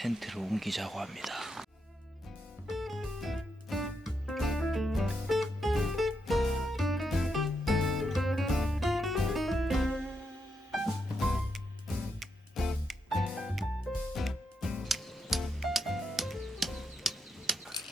텐트를 옮기자고 합니다.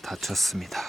다쳤습니다.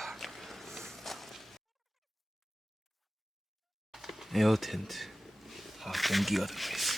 에어 텐트 다 공기가 들어가 있어.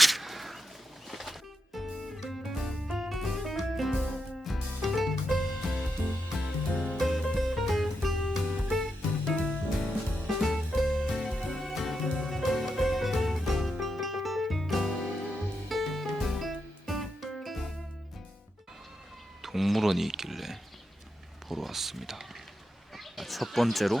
번째로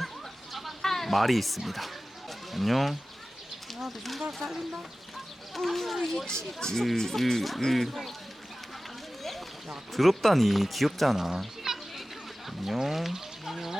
말이 있습니다. 안녕. 아, 내 손가락 잘린다. 으, 이 치- 으, 으, 으. 더럽다니 귀엽잖아. 안녕. 안녕.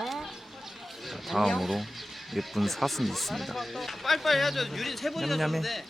자, 다음으로 예쁜 사슴이 있습니다. 빨리빨리 해야죠. 유린 세 번이나 냠냠해. 줬는데.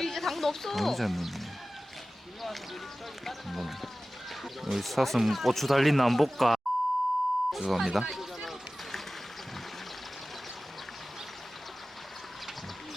이제 당도 없어. 너무 잘 먹네. 이거는. 여기 사슴 고추 달린 나 한번 볼까? 죄송합니다.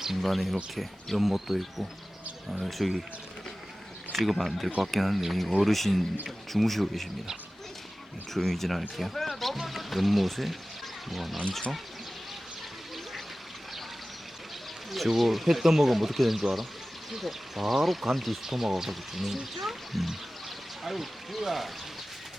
중간에 이렇게 연못도 있고 아, 저기 찍으면 안 될 것 같긴 한데 여기 어르신 주무시고 계십니다. 조용히 지나갈게요. 연못에 뭐가 많죠? 저거 회 떠먹으면 어떻게 되는 줄 알아? 바로 간 디 스토마가 가지고 주는 거. 진짜?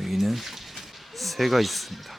여기는 새가 있습니다.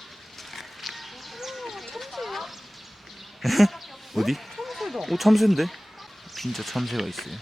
어디? 청소도. 오 참새인데? 진짜 참새가 있어요.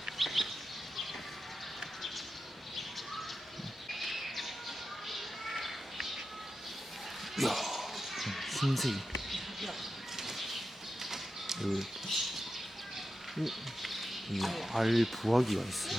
이야, 흰색이. 여기, 오, 이 알 부화기가 있어요.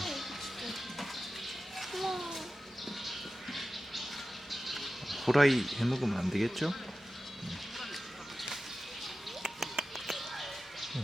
호라이 해 먹으면 안 되겠죠?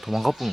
도망가 뿌.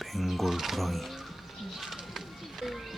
벵골 호랑이.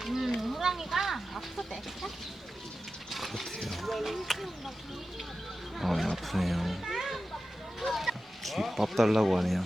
음, 호랑이가 아프대. 그렇대요. 아, 아프네요. 쥐밥 달라고 하네요.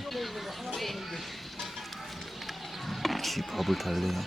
음, 쥐 밥을 달래요.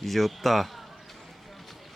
이제 없다.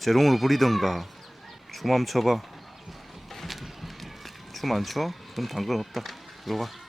재롱을 부리던가. 춤 한번 춰 봐. 춤안 춰? 그럼 당근 없다. 들어가.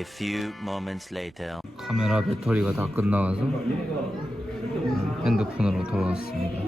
Few moments later. 카메라 배터리가 다 끝나가서 음, 핸드폰으로 돌아왔습니다.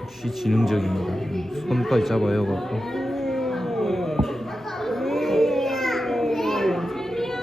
역시 지능적입니다. 음, 손까지 잡아요 갖고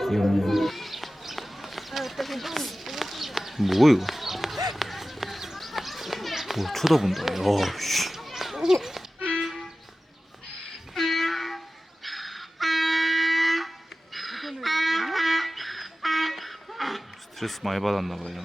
귀엽네요. 뭐야 이거? 뭐 쳐다본다. 야, 씨. 스트레스 많이 받았나 봐요.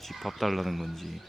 집밥 달라는 건지.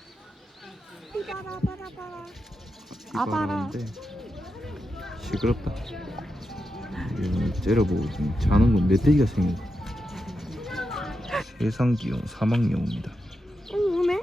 이바라는데 시끄럽다. 째려보고 지금 자는 건 멧돼지가 생겼어. 세상 기용 사막 여우입니다. 어, 오네?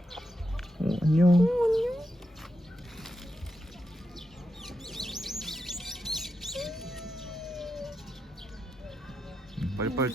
어, 안녕.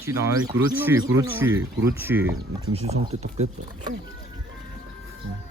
뛰나. 아이, 그렇지, 그렇지, 그렇지. 중심 상태 딱 됐다. 응,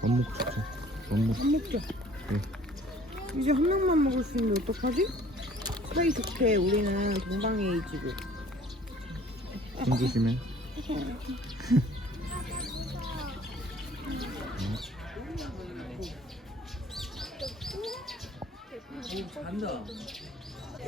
밥 먹자. 자. 밥 먹자. 밥 먹자. 이제 한 명만 먹을 수 있는데 어떡하지? 사이 좋게 우리는 동방예의지고. 손 조심해.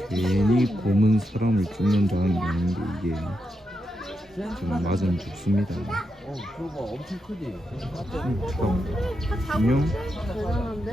괜히 곰은 사람을 죽는다는 게 이게 좀 맞으면 죽습니다. 어, 그거 봐. 엄청 크지? 음, 참. 안녕. 대단한데?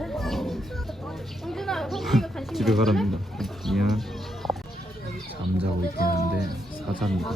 집에 가랍니다. 안녕. 잠자고 있긴 한데 사자입니다.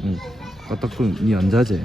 응. 까딱거리 니안 자지?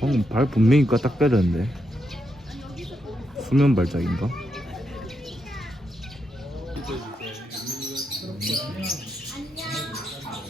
방금 발 분명히 까딱거렸는데 수면 발작인가?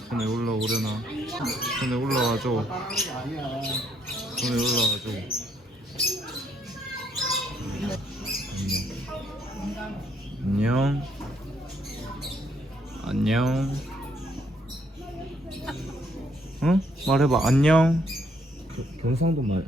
손에 올라 오려나? 손에 올라와줘. 손에 올라와줘. 안녕. 안녕. 응? 말해봐. 안녕. 겨- 경상도 말.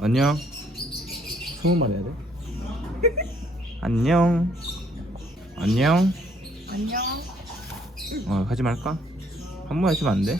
안녕. 스무 말 해야 돼? 안녕. 안녕. 안녕. 어, 하지 말까? 한번 하시면 안 돼?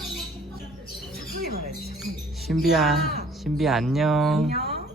신비야. 신비야, 안녕. 안녕.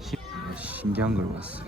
시- 신기한 걸 봤어요.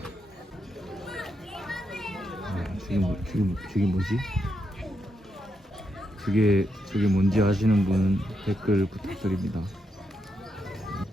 아, 저게, 뭐, 저게, 뭐- 저게 뭐지? 저게, 저게 뭔지 아시는 분 댓글 부탁드립니다. 아,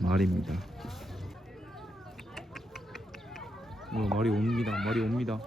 말입니다. 어, 말이 옵니다. 말이 옵니다.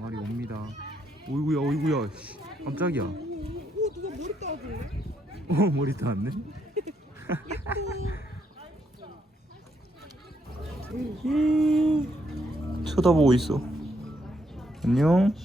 말이 옵니다. 어이구야, 어이구야. 씨, 깜짝이야. 오, 오 누가 머리 따줄래? 어, 머리 닿았네. 음, 쳐다보고 있어. 안녕.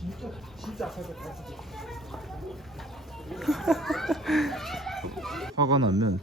화가 나면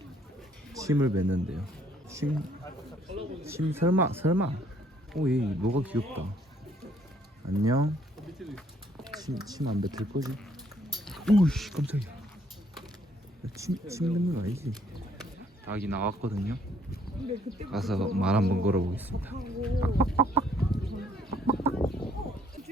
침을 뱉는데요. 침, 침 설마 설마. 오, 얘 뭐가 귀엽다. 안녕. 침침안 뱉을 거지? 오씨 깜짝이야. 침, 침 뱉는 거 아니지? 닭이 나왔거든요. 가서 말 한번 걸어보겠습니다.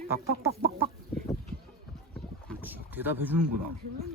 빡빡빡빡빡. 그렇지. 대답해 주는구나.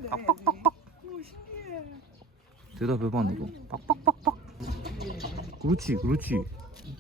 빡빡빡빡. 대답해봐 너도. 빡빡빡빡. 그렇지, 그렇지.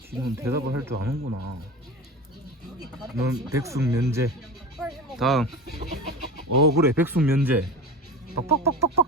지금 대답을 할 줄 아는구나. 넌 백숙 면제. 다음. 어 그래 백숙 면제. 빡빡빡빡빡.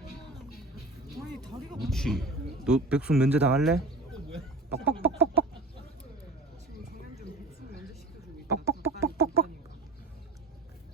그렇지. 너 백숙 면제 당할래? 빡빡빡빡빡. 빡빡빡빡빡빡.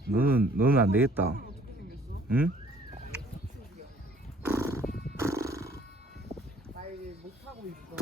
너는 너는 안 되겠다. 응? 말 못하고 있어.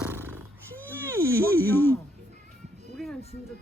우리는 진짜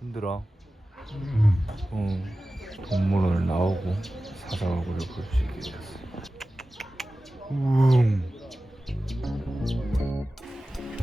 힘들어. 어, 동물원을 나오고 사자화구를 볼수 있게 됐어.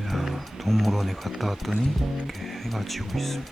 야, 동물원에 갔다 왔더니 이렇게 해가 지고 있습니다.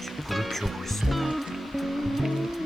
지금 불을 피우고 있습니다.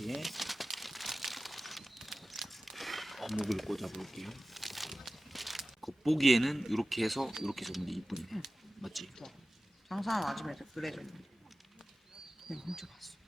토치에 어묵을 꽂아 볼게요. 겉보기에는 이렇게 해서 이렇게 줬는데 이쁘네. 맞지? 장사한 아줌마에서 그래 줬는데. 그냥 훔쳐봤어.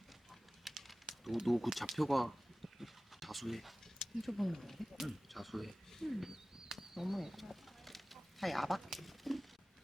너너 그 좌표가 자수해. 훔쳐보는 건데? 응, 자수해. 너무해. 다 야박해.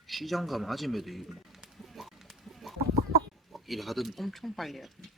시장 가면 아줌마도 이거 막, 막, 막, 막, 막 이래 하던데. 엄청 빨리 해야 돼.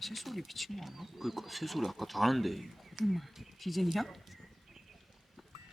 새소리 미친 거 아니야? 그니까 새소리 아까 자는데 정말 디즈니야?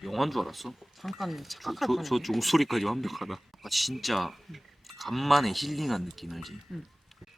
영화인 줄 알았어 잠깐 저, 착각할 저, 뻔했네. 저 종소리까지 완벽하다 아까 진짜 간만에 힐링한 느낌 알지? 응.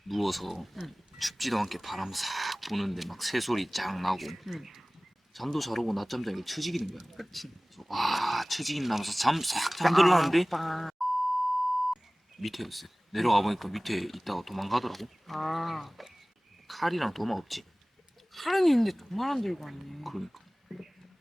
누워서 응. 춥지도 않게 바람 싹 부는데 막 새소리 쫙 나고 응, 잠도 잘 오고 낮잠 자기 처지기는 거야. 그래서 와 처지긴 나면서 잠 싹 잠들었는데 빠- 밑에였어요 내려가 보니까 밑에 있다가 도망가더라고 아, 칼이랑 도마 없지? 칼은 있는데 도말 안 들고 왔네. 그러니까.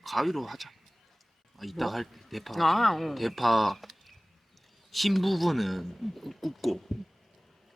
가위로 하자. 아, 이따 뭐? 할때 대파 아, 어. 대파 흰 부분은 굽- 굽고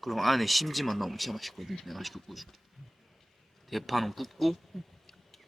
그럼 안에 심지만 나오면 진짜 맛있거든. 내가 시켜 구워줄게. 대파는 굽고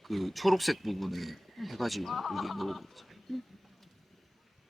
그 초록색 부분을 해가지고 여기 넣어보자.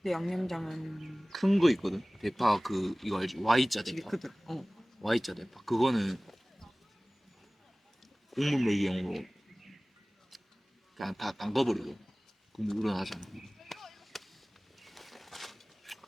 내 양념장은 큰 거 있거든? 대파 그 이거 알지? Y자 되게 대파. 크더라. 어. Y자 대파. 그거는 국물 먹이용으로 그냥 다 담가버리고. 국물 우러나잖아.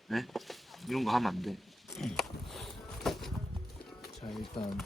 네? 이런 거 하면 안돼. 자 일단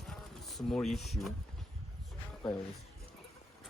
스몰 이슈 아까 여기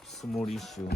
스몰 이슈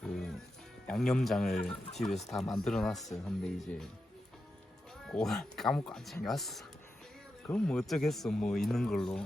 그 양념장을 집에서 다 만들어 놨어요. 근데 이제 그걸 까먹고 안 챙겨왔어. 그럼 뭐 어쩌겠어. 뭐 있는 걸로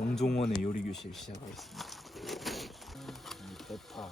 정종원의 요리 교실 시작하겠습니다. 이 대파.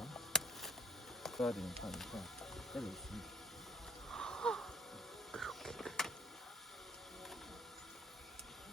써야 되니까 하니까 때려 있습니다.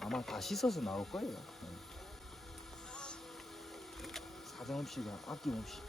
아마 다 씻어서 나올 거예요. 네. 사정없이 그냥 아낌없이.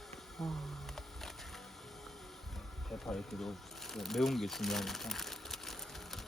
대파 이렇게 넣어주세요 매운 게 중요하니까.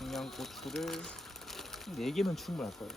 청양고추를 4개면 충분할 거예요.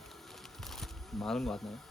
좀 많은 거 같나요?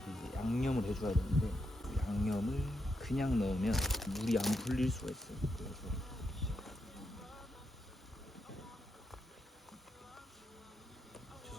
이제 양념을 해줘야 되는데 그 양념을 그냥 넣으면 물이 안 불릴 수가 있어요 그래서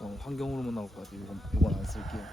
죄송 환경으로 못 나올 것 같아요. 이건 이건 안 쓸게요.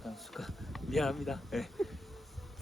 그냥 숟가 미안합니다. 네.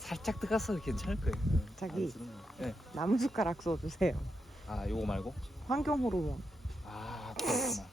살짝 뜨가서 괜찮을 거예요. 네, 자기. 안 쓰는 거. 네. 나무 숟가락 써주세요. 아 요거 말고? 환경 호르몬. 아 그렇구나.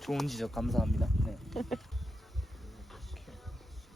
좋은 지적 감사합니다. 네.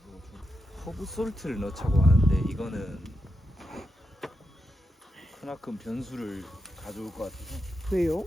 넣어주고. 허브 솔트를 넣자고 하는데 이거는 크나큰 변수를 가져올 것 같아서 왜요?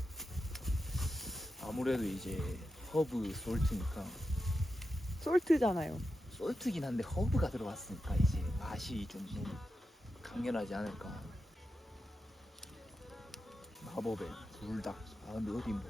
아무래도 이제 허브 솔트니까 솔트잖아요. 솔트긴 한데 허브가 들어갔으니까 이제 맛이 좀 강렬하지 않을까 마법의 불닭 아 근데 어디 뭐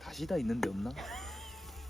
다시다 있는데 없나?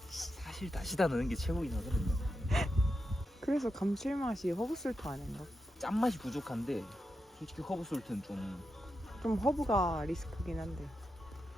사실 다시다 넣는 게 최고긴 하거든요 그래서 감칠맛이 허브 솔트 아닌가? 짠맛이 부족한데 솔직히 허브 솔트는 좀 좀 허브가 리스크긴 한데.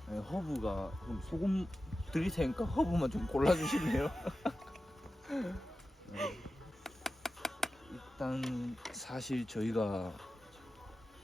네, 허브가 그럼 소금 드릴 테니까 허브만 좀 골라주실래요? 네. 일단 사실 저희가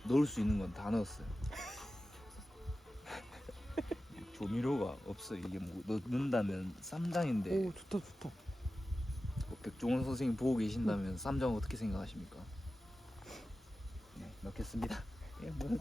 넣을 수 있는 건 다 넣었어요. 조미료가 없어요. 이게 뭐 넣는다면 쌈장인데 오 좋다 좋다. 뭐 백종원 선생님 보고 계신다면 쌈장 어떻게 생각하십니까? 네, 넣겠습니다. 예, 뭐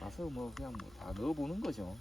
와서 뭐 그냥 뭐 다 넣어보는 거죠.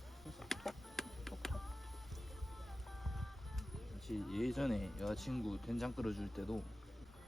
혹시 예전에 여자친구 된장 끓여줄 때도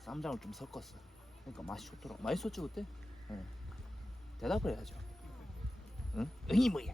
쌈장을 좀 섞었어요. 그러니까 맛이 좋더라고. 맛있었지 그때? 네. 대답을 해야죠. 응? 응이 뭐야?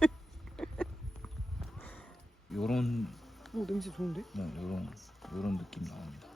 요런 오 냄새 좋은데? 네, 요런 요런 느낌 나옵니다.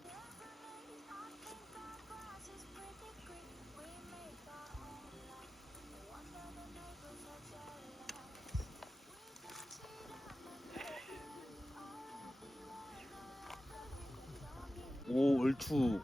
오 얼추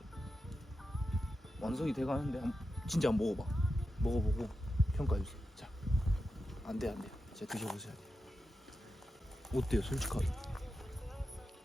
완성이 돼가는데 한- 진짜 한번 먹어봐. 먹어보고 평가해 주세요. 자, 안돼 안돼. 자 드셔보세요. 어때요, 솔직하게?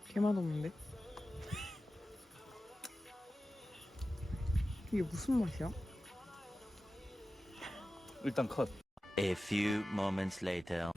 개맛 없는데? 이게 무슨 맛이야? 일단 컷. A few moments later.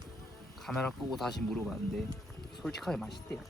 카메라 끄고 다시 물어봤는데 솔직하게 맛있대요.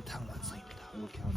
오뎅탕 완성입니다. 이렇게 한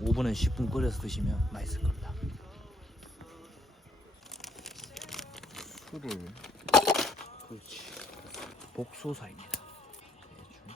5분에서 10분 끓여서 드시면 맛있을 겁니다. 술을 그렇지 복소사입니다. 대충.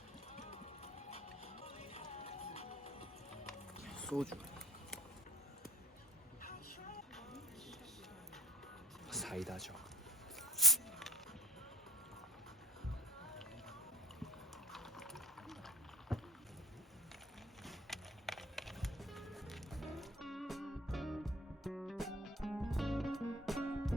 소주